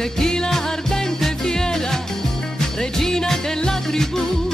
tequila ardente fiera, regina della tribù,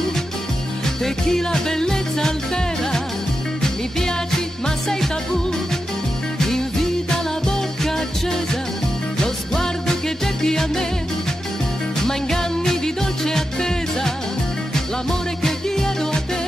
tequila bellezza altera, mi piaci ma sei tabù, invita la bocca accesa, lo sguardo che getti a me, ma inganni di dolce attesa, l'amore che chiedo a te,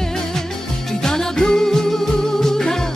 gitana bruna,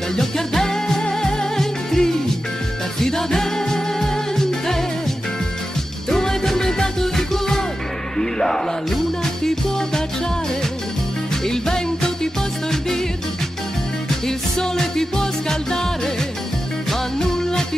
dagli occhi ardenti, perfidamente,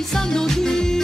nulla ti sanno dire.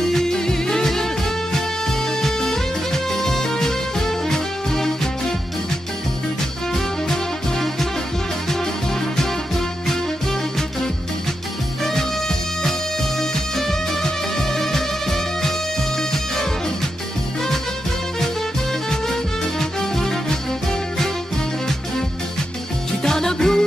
gitana bruna,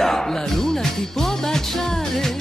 cuore, la luna ti può baciare,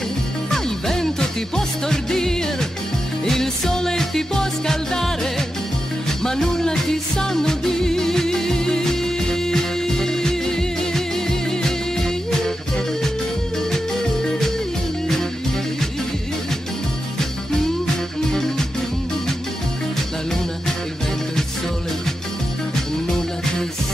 il vento ti può stordir, il sole ti può scaldare, ma nulla ti sanno dire.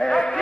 Hey.